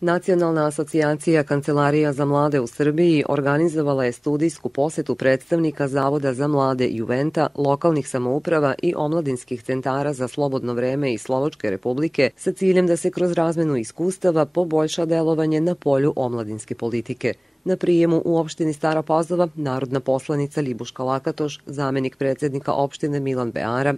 Nacionalna asocijacija Kancelarija za mlade u Srbiji organizovala je studijsku posetu predstavnika Zavoda za mlade Juventa, lokalnih samouprava i omladinskih centara za slobodno vreme i Slovačke republike sa ciljem da se kroz razmenu iskustava poboljša delovanje na polju omladinske politike – Na prijemu u opštini Stara Pazova narodna poslanica Libuška Lakatoš, zamenik predsednika opštine Milan Beara,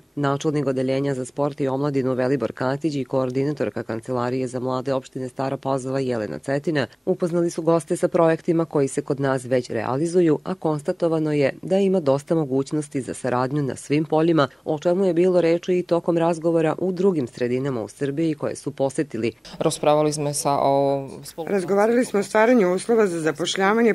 načelnik odeljenja za sport i omladinu Velibor Katić i koordinatorka Kancelarije za mlade opštine Stara Pazova Jelena Cetina upoznali su goste sa projektima koji se kod nas već realizuju, a konstatovano je da ima dosta mogućnosti za saradnju na svim poljima, o čemu je bilo reči i tokom razgovora u drugim sredinama u Srbiji koje su posetili. Raspravali smo sa o... Razgovarali smo o stvaranju uslova za zapošljavanje zapošljavanje,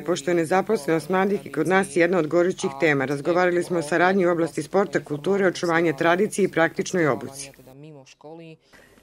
pošto je nezaposlenost mladih i kod nas jedna od gorućih tema. Razgovarali smo o saradnji u oblasti sporta, kulture, očuvanje tradicije i praktičnoj obuci.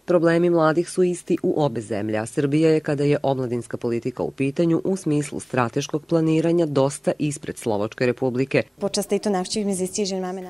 Problemi mladih su isti u obe zemlje, a Srbija je kada je omladinska politika u pitanju u smislu strateškog planiranja dosta ispred Slovačke republike.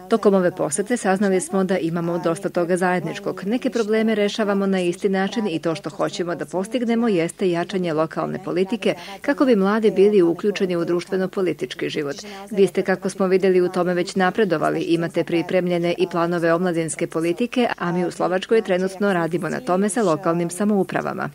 Tokom ove posete saznali smo da imamo dosta toga zajedničkog. Neke probleme rešavamo na isti način i to što hoćemo da postignemo jeste jačanje lokalne politike kako bi mladi bili uključeni u društveno-politički život. Vi ste, kako smo videli, u tome već napredovali, imate pripremljene i planove omladinske politike, a mi u Slovačkoj trenutno radimo radimo na tome sa lokalnim samoupravama.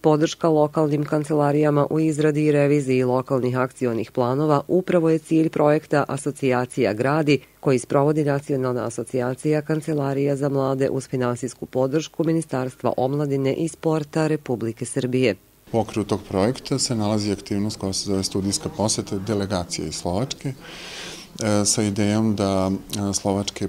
Podrška lokalnim kancelarijama u izradi i reviziji lokalnih akcionih planova upravo je cilj projekta Asocijacija gradi koji sprovodi Nacionalna asocijacija Kancelarija za mlade uz finansijsku podršku Ministarstva omladine i sporta Republike Srbije. U okviru tog projekta se nalazi aktivnost koja se zove studijska poseta delegacije iz Slovačke e, sa idejom da e, slovačke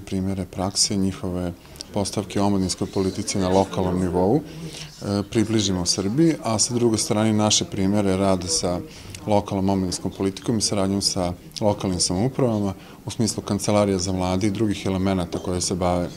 primere prakse, njihove postavke omladinskoj politici na lokalnom nivou e, približimo Srbiji, a sa druge strane naše primere rada sa lokalnom omladinskom politikom i saradnjom sa lokalnim samoupravama u smislu kancelarija za mladi i drugih elemenata koje se bave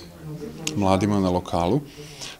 mladima na lokalu,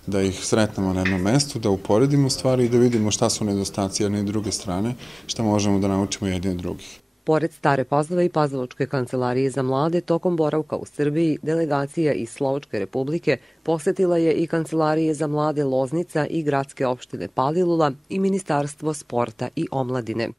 da ih sretnemo na jednom mestu, da uporedimo stvari i da vidimo šta su nedostaci jedne i druge strane, šta možemo da naučimo jedni od drugih. Pored Stare Pazove i Pazlovačke kancelarije za mlade, tokom boravka u Srbiji, delegacija iz Slovačke republike posetila je i Kancelarije za mlade Loznica i gradske opštine Palilula i Ministarstvo sporta i omladine.